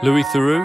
Louis Theroux,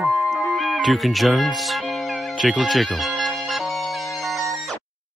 Duke and Jones, Jiggle Jiggle.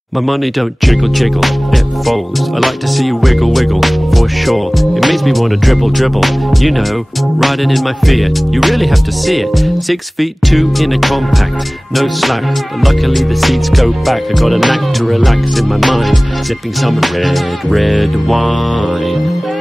My money don't jiggle jiggle, it folds. I like to see you wiggle wiggle, for sure. It makes me want to dribble dribble. You know, riding in my Fiat, you really have to see it. Six feet two in a compact, no slack. But luckily the seats go back. I got a knack to relax in my mind, sipping some red, red wine.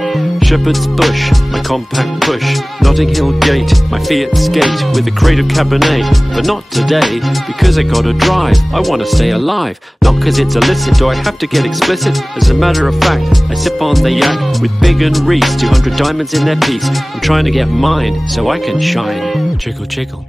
Shepherd's Bush, my compact push, Notting Hill Gate, my Fiat skate with a crate of Cabernet. But not today, because I gotta drive. I wanna stay alive, not cause it's illicit do I have to get explicit. As a matter of fact, I sip on the yak with Big and Reese, 200 diamonds in their piece. I'm trying to get mine so I can shine. Jiggle, jiggle.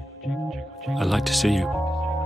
I like to see you.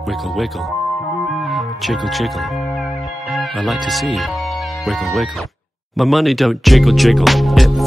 Wiggle, wiggle. Jiggle, jiggle. I like to see you. Wiggle, wiggle. My money don't jiggle jiggle,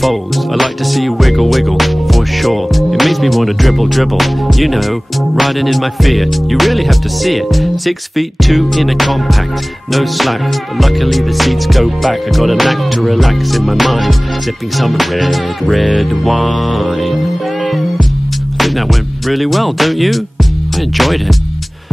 folds. I like to see you wiggle wiggle, for sure. It makes me want to dribble dribble. You know, riding in my Fiat, you really have to see it. Six feet two in a compact, no slack. But luckily the seats go back. I got a knack to relax in my mind, sipping some red, red wine. I think that went really well, don't you? I enjoyed it.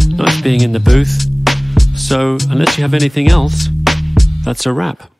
Nice being in the booth. So, unless you have anything else, that's a wrap.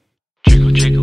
Jiggle, jiggle.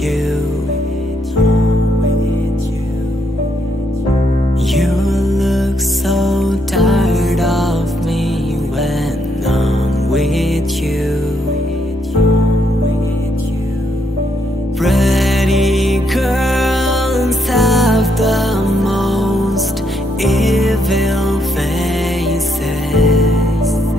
You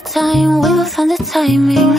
the time, we will find the timing.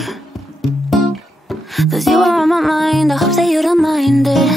Cause you are on my mind, I hope that you don't mind it.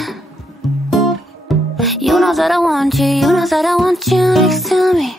You know that I want you, you know that I want you next to me.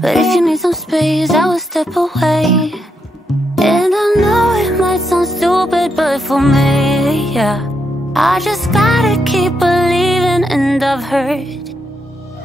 But if you need some space, I will step away. And I know it might sound stupid, but for me, yeah. I just gotta keep believing, and I've heard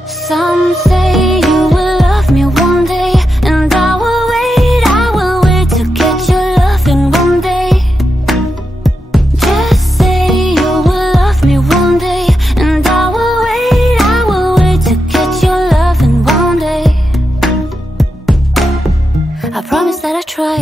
some say you will love me one day,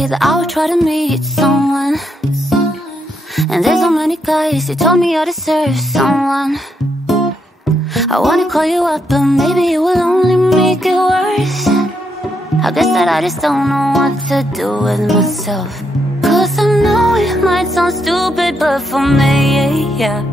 that I will try to meet someone. And there's so many guys, you told me I deserve someone. I wanna call you up, but maybe it will only make it worse. I guess that I just don't know what to do with myself. Cause I know it might sound stupid, but for me, yeah.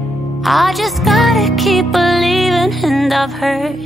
I just gotta keep believing, and I've heard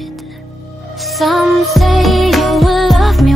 some say you will love me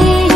Some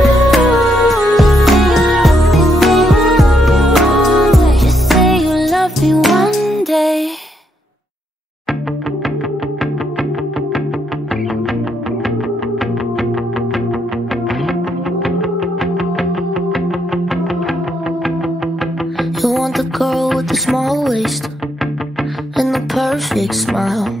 perfect smile.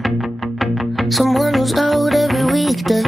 Someone who's out every weekday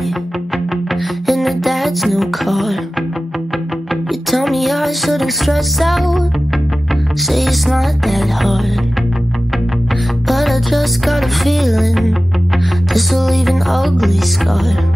in the dad's new car. You tell me I shouldn't stress out, say it's not that hard. But I just got a feeling this will leave an ugly scar.